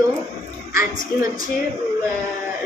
তো আজকে হচ্ছে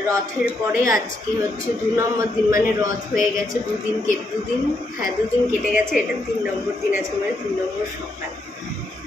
রথের পরে আজকে হচ্ছে দু নম্বর দিন মানে রথ হয়ে গেছে, দুদিন কে, দুদিন হ্যাঁ দুদিন কেটে গেছে, এটা তিন নম্বর দিন আছে মানে তিন নম্বর সকাল।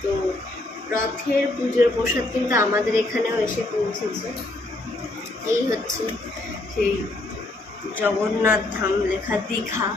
তো রথের পুজোর প্রসাদ কিন্তু আমাদের এখানেও এসে পৌঁছেছে। এই হচ্ছে সেই জগন্নাথ ধাম লেখা দীঘা।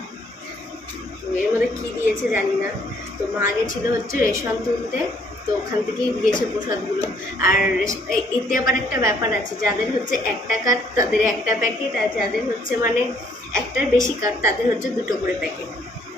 তো এর মধ্যে কী দিয়েছে জানি না। তো মা গেছিল হচ্ছে রেশন তুলতে তো ওখান থেকেই দিয়েছে প্রসাদগুলো আর এতে আবার একটা ব্যাপার আছে, যাদের হচ্ছে এক টাকার তাদের একটা প্যাকেট আর যাদের হচ্ছে মানে একটার বেশি কার্ড তাদের হচ্ছে দুটো করে প্যাকেট।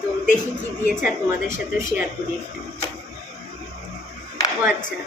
তো দেখি কি দিয়েছে আর তোমাদের সাথেও শেয়ার করি একটু। ও আচ্ছা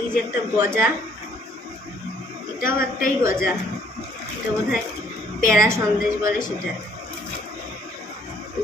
এই যে একটা গজা, এটাও একটাই গজা। এটা বোধ হয় প্যারা সন্দেশ বলে সেটা।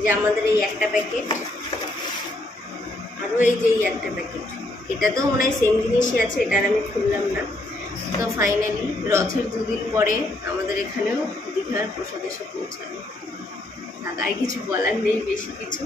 যে আমাদের এই একটা প্যাকেট। আরও এই যে এই একটা প্যাকেট এটাতেও মনে হয় সেম জিনিসই আছে, এটা আমি খুললাম না। তো ফাইনালি রথের দুদিন পরে আমাদের এখানেও দীঘার প্রসাদ এসে পৌঁছালো। আর কিছু বলার নেই, বেশি কিছু।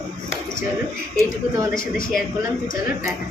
চলো, এইটুকু তোমাদের সাথে শেয়ার করলাম। তো চলো, টাটা।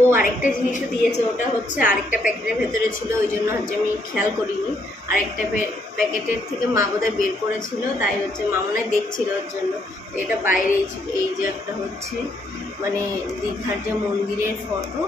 ও আরেকটা জিনিসও দিয়েছে, ওটা হচ্ছে আরেকটা প্যাকেটের ভেতরে ছিল, ওই জন্য হচ্ছে আমি খেয়াল করিনি। আরেকটা প্যাকেটের থেকে মা বোধহয় বের করেছিল, তাই হচ্ছে মা মনে হয় দেখছিল ওর জন্য। এটা বাইরেই ছিল এই যে একটা হচ্ছে মানে দীঘার যে মন্দিরের ফটো,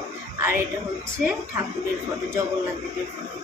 আর এটা হচ্ছে ঠাকুরের ফটো, জগন্নাথ দেবের ফটো।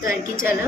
তো আর কি, চলো।